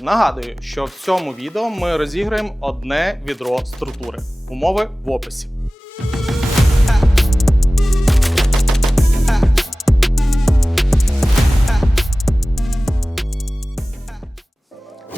Нагадую, що в цьому відео ми розіграємо одне відро структури. Умови в описі.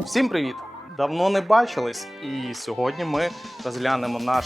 Всім привіт! Давно не бачились, і сьогодні ми розглянемо наш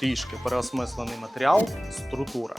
трішки переосмислений матеріал структура.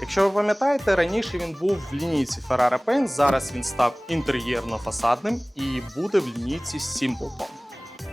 Якщо ви пам'ятаєте, раніше він був в лінійці Ferrara Paint, зараз він став інтер'єрно-фасадним і буде в лінійці Simpleton.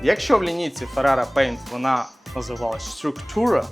Якщо в лінійці Ferrara Paint вона називалась структура,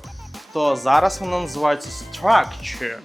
то зараз вона називається Structure.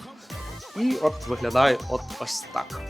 І от виглядає от ось так.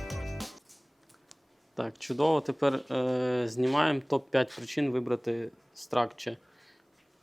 Так, чудово. Тепер е, знімаємо топ-5 причин вибрати.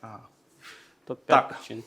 А, Топ-5 Так. причин.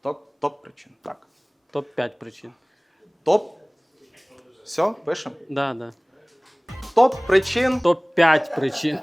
топ, топ причин. Так. Топ-5 причин. Топ. Все, пишемо. Да, да. Топ причин. Топ-5 причин.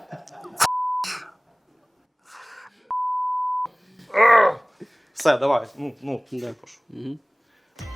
Все, давай. Ну, ну, Да. Угу.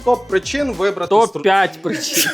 топ причин вибрати стру- Топ-5 причин.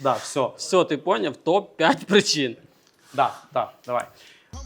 Да, все. Все, ти поняв? Топ-5 причин. Да, да, давай.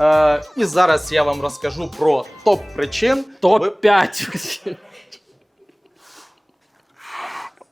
Е, і зараз я вам розкажу про топ причин. Топ-5 причин.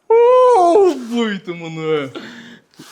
О, Вбийте мене.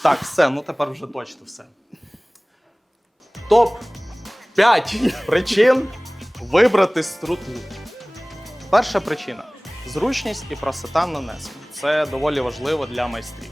Так, все, ну тепер вже точно все. Топ 5 причин вибрати структуру. Перша причина зручність і простота нанесення. Це доволі важливо для майстрів.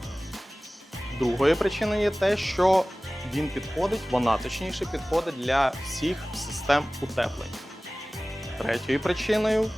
Другою причиною є те, що він підходить, вона точніше підходить для всіх систем утеплення. Третьою причиною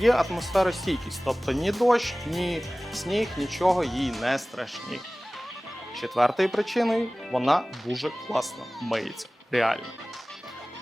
є атмосферостійкість, тобто ні дощ, ні сніг, нічого їй не страшні. Четвертою причиною вона дуже класно миється, реально.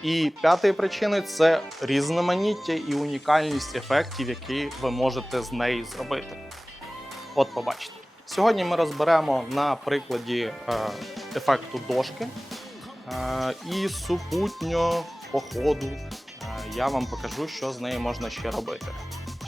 І п'ятою причиною це різноманіття і унікальність ефектів, які ви можете з неї зробити. От побачите. Сьогодні ми розберемо на прикладі е, ефекту дошки е, і супутньо по ходу е, я вам покажу, що з нею можна ще робити.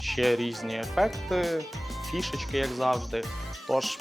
Ще різні ефекти, фішечки, як завжди. Тож,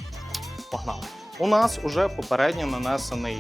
погнали. У нас уже попередньо нанесений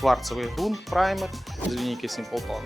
кварцевий ґрунт праймер з лінійки Simpleton.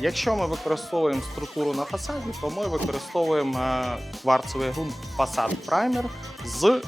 Якщо ми використовуємо структуру на фасаді, то ми використовуємо е, кварцевий ґрунт фасад праймер з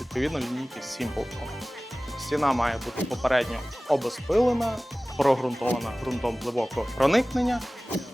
відповідно лінійки Simpleton. Стіна має бути попередньо обезпилена, прогрунтована ґрунтом глибокого проникнення.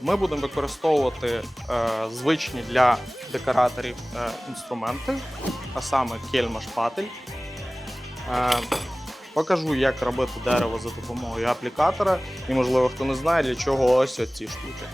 Ми будемо використовувати е, звичні для декораторів е, інструменти, а саме кельма шпатель. Е, покажу, як робити дерево за допомогою аплікатора. І, можливо, хто не знає, для чого ось ці штуки.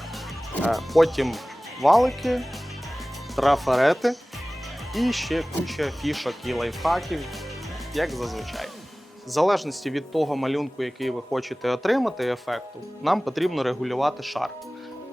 Е, потім валики, трафарети і ще куча фішок і лайфхаків, як зазвичай. В залежності від того малюнку, який ви хочете отримати ефекту, нам потрібно регулювати шар.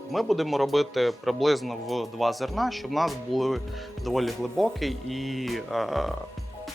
Ми будемо робити приблизно в два зерна, щоб в нас був доволі глибокий і е,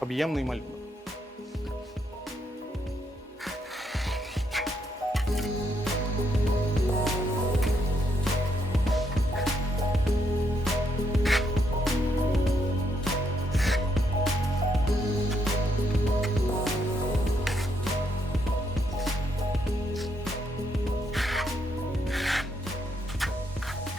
об'ємний малюнок.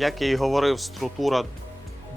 Як я і говорив, структура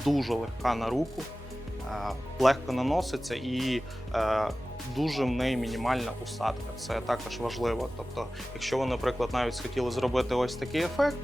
дуже легка на руку, е, легко наноситься і е, дуже в неї мінімальна усадка. Це також важливо. Тобто, якщо ви, наприклад, навіть схотіли зробити ось такий ефект,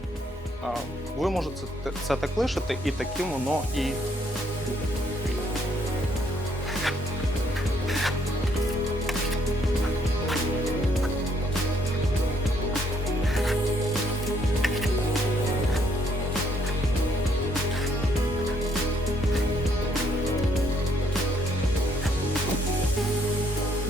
е, ви можете це так лишити, і таким воно і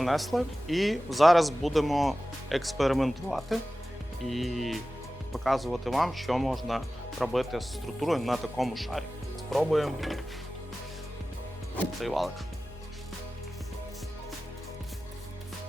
нанесли. І зараз будемо експериментувати і показувати вам, що можна робити з структурою на такому шарі. Спробуємо цей валик.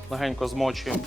Легенько змочуємо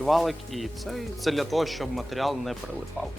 валик і це, це для того, щоб матеріал не прилипав.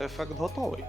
Факту ефект готовий.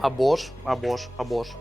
Або ж, або ж, або ж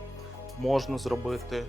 можна зробити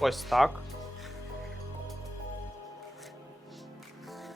ось так.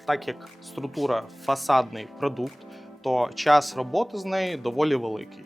Так як структура фасадний продукт, то час роботи з нею доволі великий.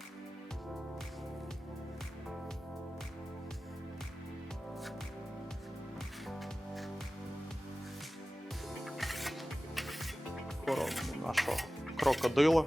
Крокодила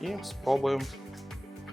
і спробуємо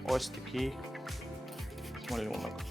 ось такий малюнок.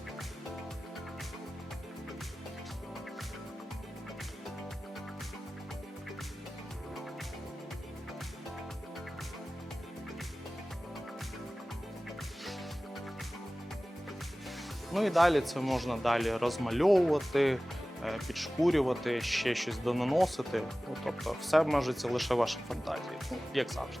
Ну і далі це можна далі розмальовувати, е, підшкурювати, ще щось донаносити. Ну, тобто все обмежується лише вашою фантазією, ну, як завжди.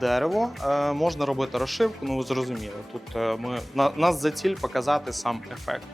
Дерево е, можна робити розшивку, ну ви зрозуміли. Тут е, ми на, нас за ціль показати сам ефект.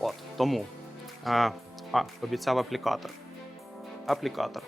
От тому а, обіцяв аплікатор. Аплікатор.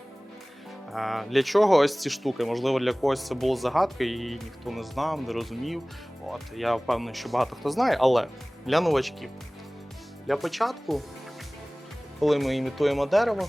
Для чого ось ці штуки? Можливо, для когось це було загадкою, і ніхто не знав, не розумів. От я впевнений, що багато хто знає, але для новачків. Для початку, коли ми імітуємо дерево,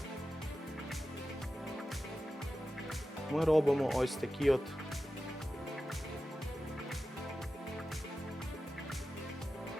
ми робимо ось такі от.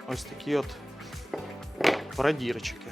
Ось такі от продірчики.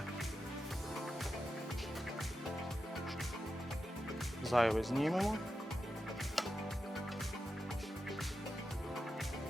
Зайве знімемо.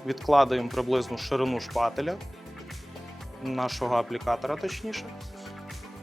Відкладаємо приблизну ширину шпателя нашого аплікатора, точніше.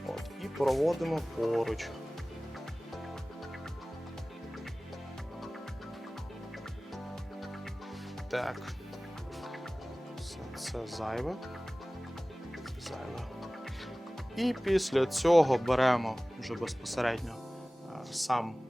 От, і проводимо поруч. Так. Все це зайве. Зайве. І після цього беремо вже безпосередньо сам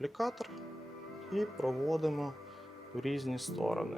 аплікатор і проводимо в різні сторони.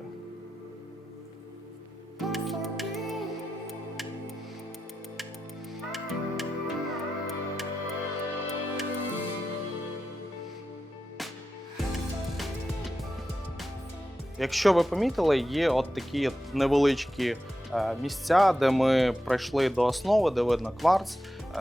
Якщо ви помітили, є от такі невеличкі е, місця, де ми прийшли до основи, де видно кварц. Е,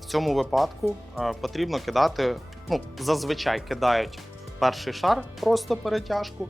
в цьому випадку е, потрібно кидати, ну, зазвичай кидають перший шар просто перетяжку,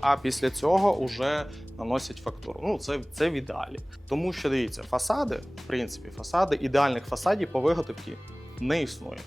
а після цього вже наносять фактуру. Ну, це, це в ідеалі. Тому що дивіться, фасади, в принципі, фасади, ідеальних фасадів по виготовці не існує.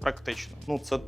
Практично. Ну, це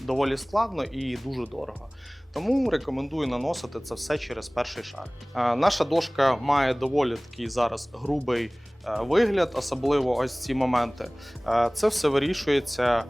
доволі складно і дуже дорого. Тому рекомендую наносити це все через перший шар. Е, Наша дошка має доволі такий зараз грубий е, вигляд, особливо ось ці моменти. Е, Це все вирішується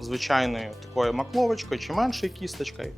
звичайною такою макловочкою чи меншою кісточкою.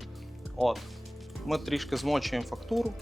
От. Ми трішки змочуємо фактуру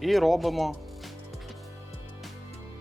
і робимо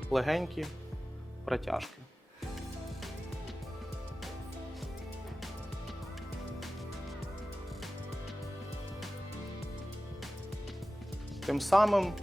легенькі протяжки. Тим самим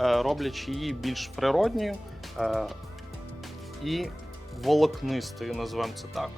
е, роблячи її більш природньою е, і волокнистою, назвемо це так.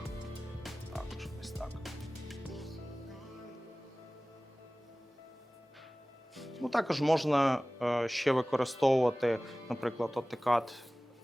Ну, також можна е, ще використовувати, наприклад, от така от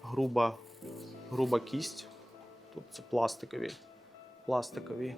груба, груба кість. Тут це пластикові, пластикові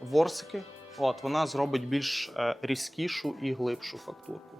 ворсики. От, вона зробить більш е, різкішу і глибшу фактурку.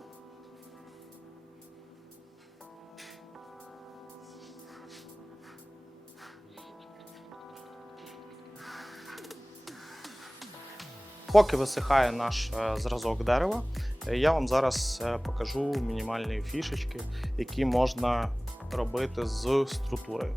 Поки висихає наш е, зразок дерева, е, я вам зараз е, покажу мінімальні фішечки, які можна робити з структурою.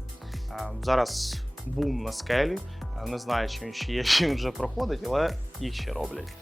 Зараз бум на скелі. Не знаю, чи він ще є, чи він вже проходить, але їх ще роблять.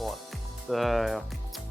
От.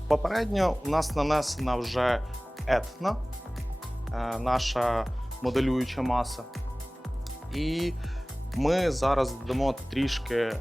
Попередньо у нас нанесена вже етна, наша моделююча маса. І ми зараз додамо трішки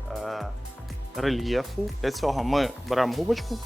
рельєфу. Для цього ми беремо губочку.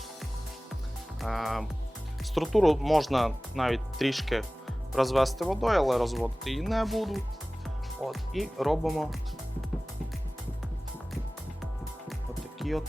Е, структуру можна навіть трішки розвести водою, але розводити її не буду. От, і робимо отакі от.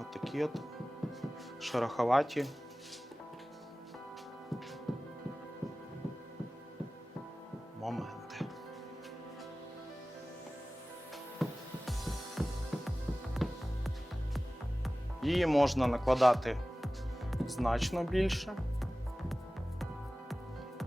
Отакі от шероховаті Її можна накладати значно більше.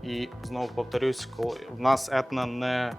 І знову повторюсь, коли в нас етна не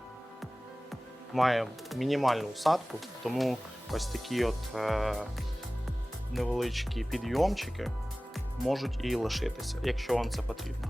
має мінімальну усадку, тому ось такі от е, невеличкі підйомчики можуть і лишитися, якщо вам це потрібно.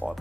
От.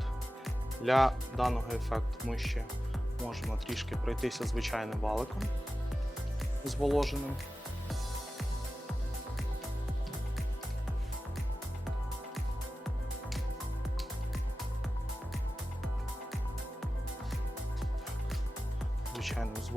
Для даного ефекту ми ще можемо трішки пройтися звичайним валиком зволоженим.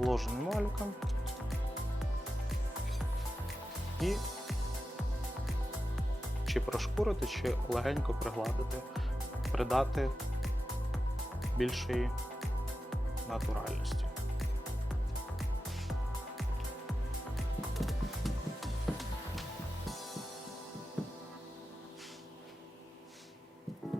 Зволоженим валиком. І чи прошкурити, чи легенько пригладити, придати більшої натуральності.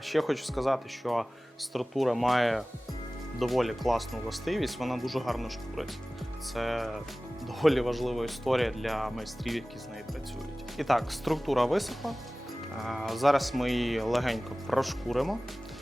Ще хочу сказати, що структура має доволі класну властивість, вона дуже гарно шкурить. Це доволі важлива історія для майстрів, які з нею працюють. І так, структура висохла. Е, Зараз ми її легенько прошкуримо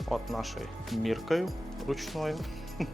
от нашою міркою ручною.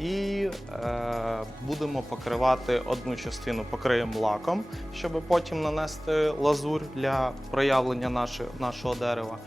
І е, будемо покривати одну частину покриємо лаком, щоб потім нанести лазурь для проявлення нашого дерева.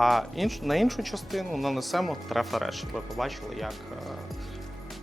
А інш, на іншу частину нанесемо трафереш. ви побачили, як е,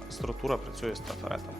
структура працює з трафаретом.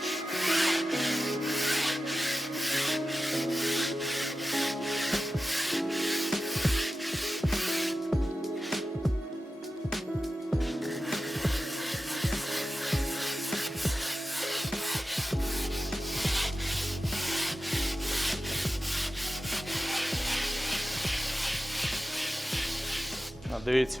Дивіться,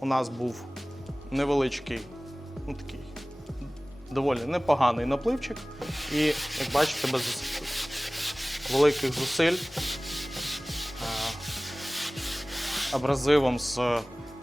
у нас був невеличкий, ну такий доволі непоганий напливчик. І, як бачите, без великих зусиль абразивом з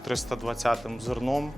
320 зерном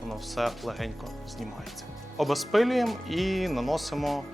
воно все легенько знімається. Обезпилюємо і наносимо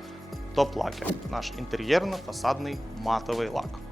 топ-лакер, наш інтер'єрно-фасадний матовий лак.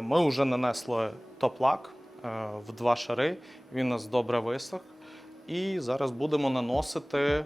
Ми вже нанесли топ-лак. в два шари. Він у нас добре висох. І зараз будемо наносити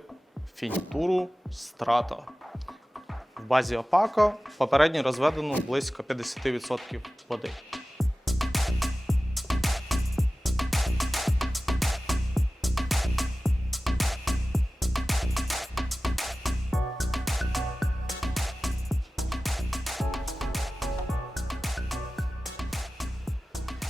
фінітуру страта. В базі опако попередньо розведено близько 50% води.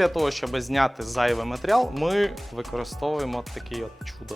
Для того, щоб зняти зайвий матеріал, ми використовуємо такий от чудо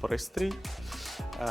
пристрій. Е,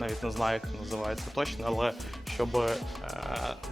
навіть не знаю, як він називається точно, але щоб е,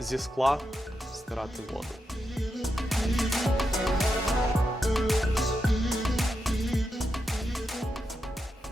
зі скла стирати воду.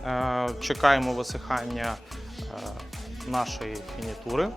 Е, чекаємо висихання нашої фінітури.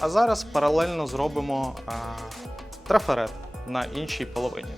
А зараз паралельно зробимо трафарет на іншій половині.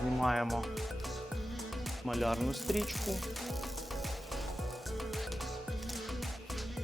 Знімаємо малярну стрічку.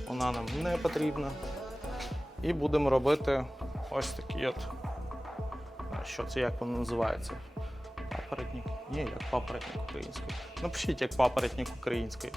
Вона нам не потрібна. І будемо робити ось такий от. Що це як воно називається? Папоротник? Ні, як папоротник українською. Напишіть, як папоротник українською.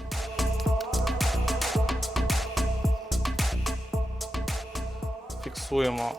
Фіксуємо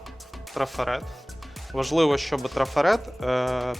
трафарет. Важливо, щоб трафарет е,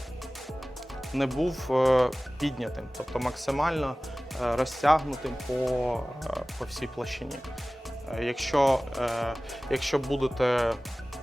не був е, піднятим, тобто максимально е, розтягнутим по, по всій площині. Якщо, якщо будете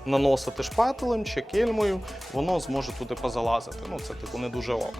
наносити шпателем чи кельмою, воно зможе туди позалазити. Ну, це типу не дуже ок.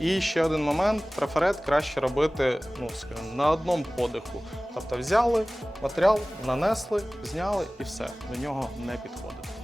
І ще один момент: трафарет краще робити ну, скажімо, на одному подиху. Тобто взяли матеріал, нанесли, зняли і все. До нього не підходить.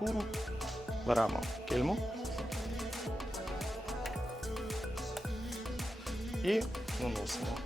Структуру, беремо кельму. і наносимо.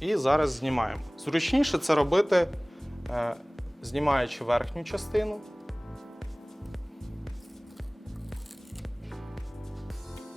І зараз знімаємо. Зручніше це робити, е, знімаючи верхню частину.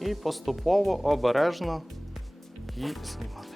і поступово обережно її знімати.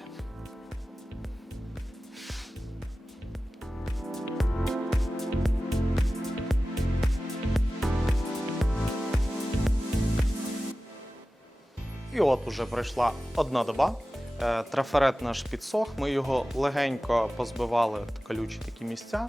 І от уже пройшла одна доба. Е, Трафарет наш підсох, ми його легенько позбивали колючі такі місця.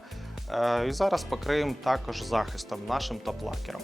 Е, І зараз покриємо також захистом нашим топ-лакером.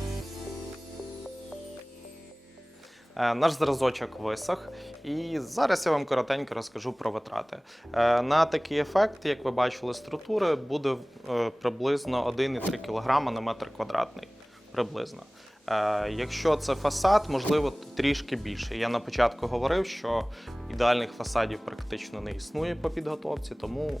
Наш зразочок висох, і зараз я вам коротенько розкажу про витрати. Е, На такий ефект, як ви бачили, структури буде е, приблизно 1,3 кг на метр квадратний. Приблизно. Е, Якщо це фасад, можливо, трішки більше. Я на початку говорив, що ідеальних фасадів практично не існує по підготовці, тому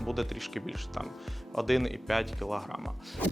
буде трішки більше, там 1,5 кг.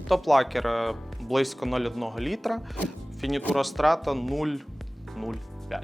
Топ-лакер е, близько 0,1 літра, фінітура страта 0,05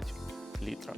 літра.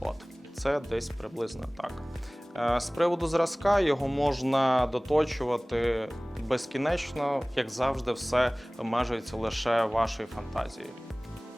От, це десь приблизно так. Е, З приводу зразка його можна доточувати безкінечно, як завжди, все обмежується лише вашою фантазією,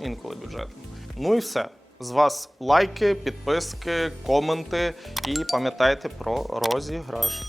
інколи бюджетом. Ну і все. З вас лайки, підписки, коменти і пам'ятайте про розіграш.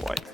Бувайте!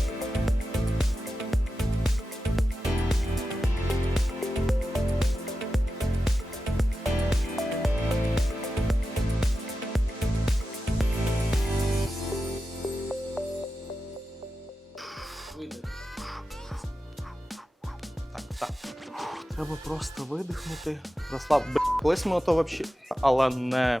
Треба просто видихнути. Розслаб, колись ми ото вообще. Але не.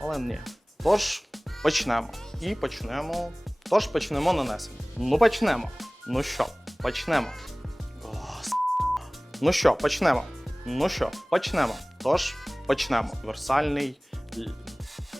Але ні. Тож почнемо. І почнемо. Тож почнемо нанесення. Ну почнемо. Ну що, почнемо. О, с**. Ну що, почнемо. Ну що, почнемо. Тож почнемо. Універсальний л-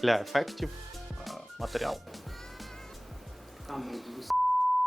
для ефектів е, матеріал. Камеру